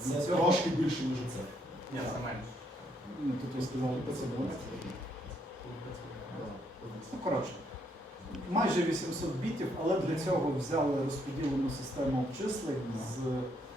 Це трошки більше, ніж це. Ні, це менше. Ну, тут я сказав 512. Ну, коротше, майже 800 бітів, але для цього взяли розподілену систему обчислень з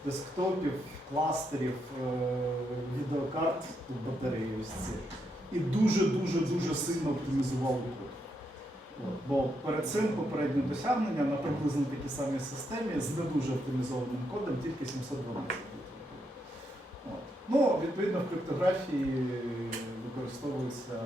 десктопів, кластерів, е, відеокарт, батареї ось ці. І дуже-дуже дуже сильно оптимізували код. От. Бо перед цим попереднє досягнення на приблизно такій самій системі з не дуже оптимізованим кодом тільки 712 бітів. От. Ну, відповідно, в криптографії використовуються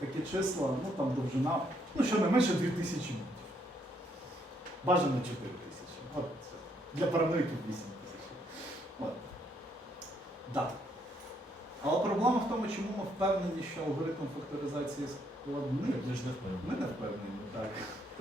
такі числа, ну там довжина, ну щонайменше 2000 бітів. Бажано 4000. От для параноїків 8000. От. Да. Але проблема в тому, чому ми впевнені, що алгоритм факторизації складний. Ми ж не впевнені. Ми не впевнені, так.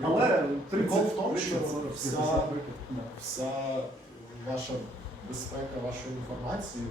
Але Прикол в тому, що вся- 50 років. Да. Вся ваша безпека вашої інформації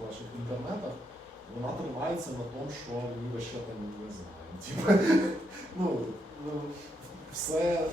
в ваших інтернетах, вона тримається на тому, що ніби ще там не знаємо. Ну, ну, все,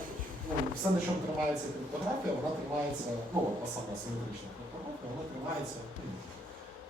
ну, все, на чому тримається криптографія, вона тримається, ну, от сама симетрична криптографія, вона тримається.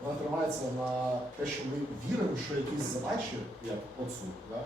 Вона тримається на те, що ми віримо, що якісь задачі, як оцю, да,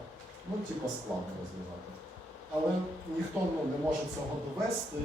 ну, типа, складно розв'язати. Але ніхто ну, не може цього довести,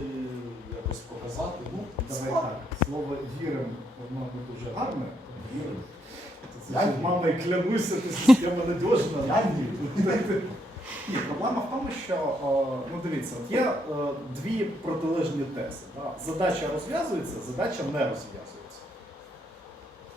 якось показати. Ну, Давай складно. так. Слово вірим, воно дуже гарне. Віримо. Я Я мамою клянуся, ти система надіжна. Я вірю. Ні, проблема в тому, що ну дивіться, от є е, дві протилежні тези. Да? Задача розв'язується, задача не розв'язується.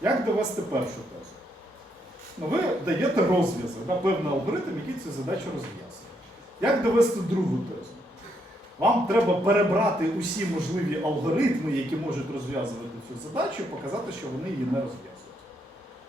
Як довести першу тезу? Ну, ви даєте розв'язок, да, певний алгоритм, який цю задачу розв'язує. Як довести другу тезу? Вам треба перебрати усі можливі алгоритми, які можуть розв'язувати цю задачу, показати, що вони її не розв'язують.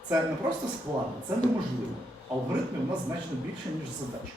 Це не просто складно, це неможливо. Алгоритмів у нас значно більше, ніж задач,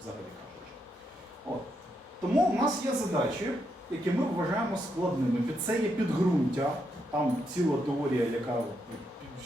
взагалі кажучи. От. Тому у нас є задачі, які ми вважаємо складними. Під це є підґрунтя, там ціла теорія, яка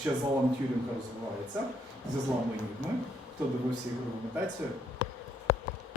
ще з Алан Тюрінга розвивається, зі енігми. Хто дивився ігрову імітацію,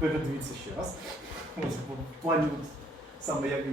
передивіться ще раз. От, в плані от, саме як,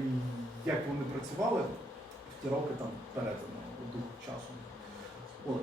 як вони працювали, в ті роки там перетину дух часу. От.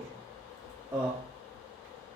А,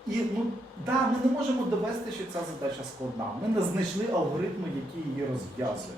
і ну, да, ми не можемо довести, що ця задача складна. Ми не знайшли алгоритму, який її розв'язує.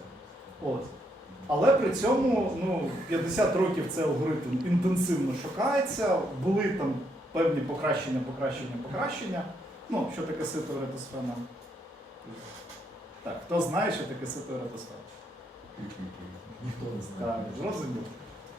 От. Але при цьому ну, 50 років цей алгоритм інтенсивно шукається, були там певні покращення, покращення, покращення. Ну, що таке сито ретосфена? Так, хто знає, що таке ретосфена? Ніхто не Так, знає. зрозуміло.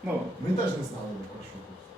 Ну, Ми теж не знали на першому курсі.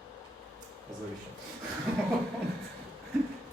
А завіщо?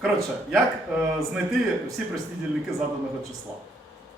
Коротше, як е, знайти всі прості дільники заданого числа?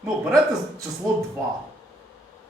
Ну, берете число 2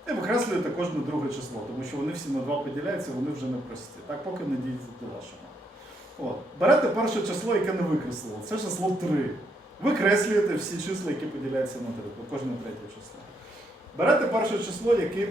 і викреслюєте кожне друге число, тому що вони всі на 2 поділяються, вони вже не прості. Так, поки не дійдете до вашого. От. Берете перше число, яке не викреслило. Це число 3. Викреслюєте всі числа, які поділяються на 3, по кожне третє число. Берете перше число, яке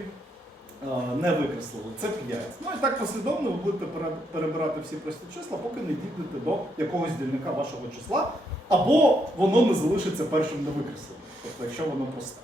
не викреслили. Це 5. Ну і так послідовно ви будете перебирати всі прості числа, поки не дійдете до якогось дільника вашого числа, або воно не залишиться першим не викресленим. Тобто, якщо воно просте.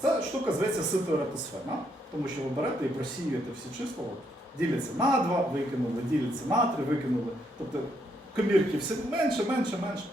Ця штука зветься сито-ретосфена, тому що ви берете і просіюєте всі числа, діляться на 2, викинули, діляться на 3, викинули. Тобто комірки все менше, менше, менше.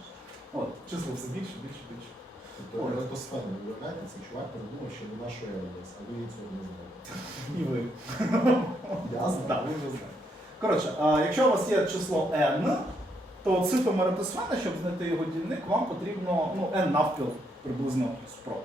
От, числа все більше, більше, більше. Тобто Ой. ретосфена, уявляєте, цей чувак придумав, що не наша РДС, а ви її цього не знали. І ви. Я Так, знаю. ви вже знаєте. Коротше, а якщо у вас є число n, то цифром ретосфена, щоб знайти його дільник, вам потрібно ну, n навпіл приблизно спроб.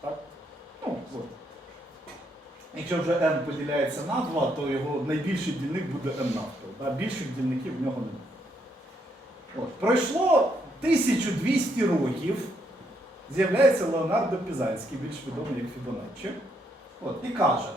Так? Ну, от. Якщо вже n поділяється на 2, то його найбільший дільник буде n навпіл. Так? Більших дільників в нього немає. От. Пройшло 1200 років. З'являється Леонардо Пізанський, більш відомий як Фібоначчі. От, і каже: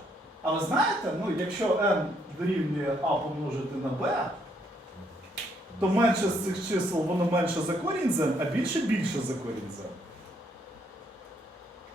а ви знаєте, ну, якщо n дорівнює а помножити на b, то менше з цих чисел воно менше за корінь z, а більше більше за корінь z.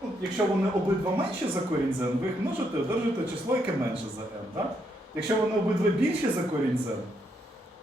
Ну, якщо вони обидва менші за корінь z, ви їх множите, одержите число, яке менше за n. Так? Якщо вони обидва більші за корінь z,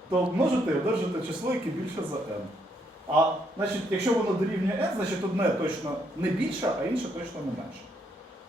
то множите і одержите число, яке більше за n. А значить, якщо воно дорівнює n, значить одне точно не більше, а інше точно не менше.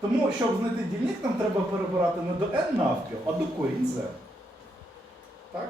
Тому, щоб знайти дільник, нам треба перебирати не до n навпіл, а до корінь z. Так?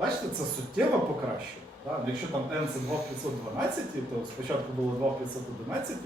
Бачите, це суттєво покращення. Так? Якщо там n це 2 в 512, то спочатку було 2 в 511,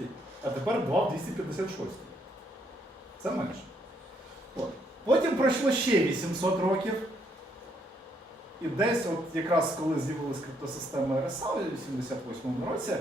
а тепер 2 в 256. Це менше. От. Потім пройшло ще 800 років. І десь, от якраз коли з'явилась криптосистема RSA у 88 році,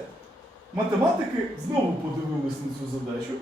математики знову подивились на цю задачу.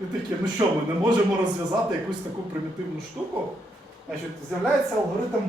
І такі, ну що, ми не можемо розв'язати якусь таку примітивну штуку. Значить, з'являється алгоритм.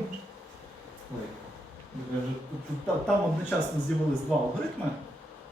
Там одночасно з'явились два алгоритми.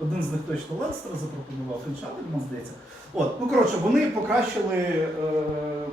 Один з них точно Ленстер запропонував, інший здається. От, ну коротше, вони покращили е,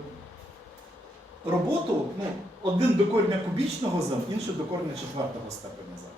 роботу, ну, один до корення кубічного зем, інший до корення четвертого степеня зем.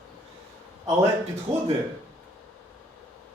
Але підходи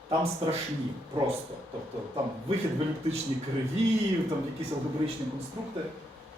там страшні просто. Тобто там вихід в еліптичні криві, там якісь алгебраїчні конструкти.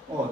От.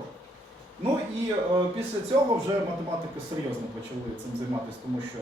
Ну і е, після цього вже математики серйозно почали цим займатися, тому що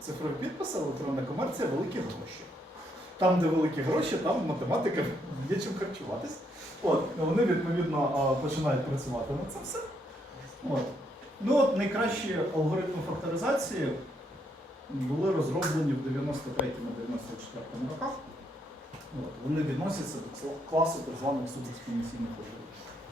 цифрові підписи, електронна комерція, великі гроші. Там, де великі гроші, там математика є чим харчуватись. От, вони відповідно починають працювати над цим все. От. Ну от найкращі алгоритми факторизації були розроблені в 93-94 роках. От. Вони відносяться до класу так званих суперекспоненційних алгоритмів.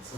Це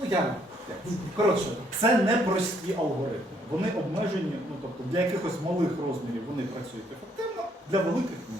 Ну, я, ну, коротше, це не прості алгоритми. Вони обмежені, ну тобто для якихось малих розмірів вони працюють ефективно, для великих ні.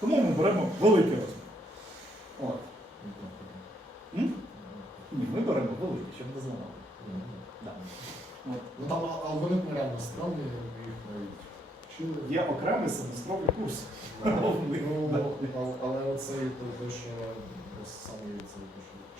Тому ми беремо великий розмір. От. М? Ні, ми беремо великий, щоб не зламали. Да. От. Ну там реально стрімні, їх навіть вчили. Є окремий семестровий курс. Ну, ал- але оцей той, те, що саме це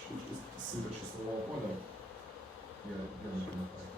що сила числового поля, я, я не пам'ятаю.